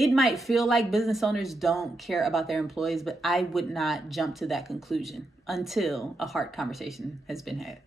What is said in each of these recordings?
it might feel like business owners don't care about their employees, but I would not jump to that conclusion until a heart conversation has been had.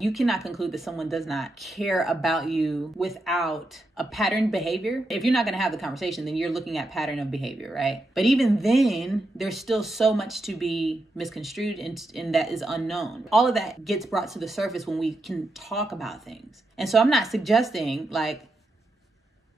You cannot conclude that someone does not care about you without a pattern behavior. If you're not going to have the conversation, then you're looking at pattern of behavior, right? But even then, there's still so much to be misconstrued and, and that is unknown. All of that gets brought to the surface when we can talk about things. And so I'm not suggesting like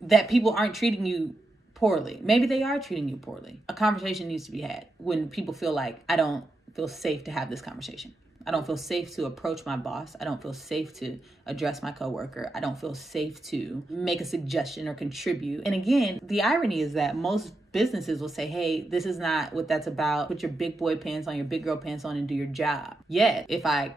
that people aren't treating you poorly. Maybe they are treating you poorly. A conversation needs to be had when people feel like I don't feel safe to have this conversation. I don't feel safe to approach my boss. I don't feel safe to address my coworker. I don't feel safe to make a suggestion or contribute. And again, the irony is that most businesses will say, hey, this is not what that's about. Put your big boy pants on, your big girl pants on, and do your job. Yet, if I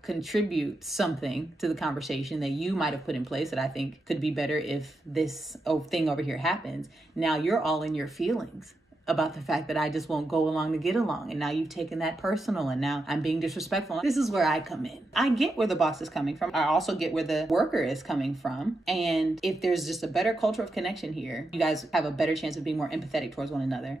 contribute something to the conversation that you might have put in place that I think could be better if this thing over here happens, now you're all in your feelings about the fact that I just won't go along to get along. And now you've taken that personal and now I'm being disrespectful. This is where I come in. I get where the boss is coming from. I also get where the worker is coming from. And if there's just a better culture of connection here, you guys have a better chance of being more empathetic towards one another.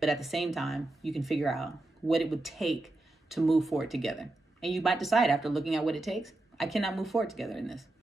But at the same time, you can figure out what it would take to move forward together. And you might decide after looking at what it takes, I cannot move forward together in this.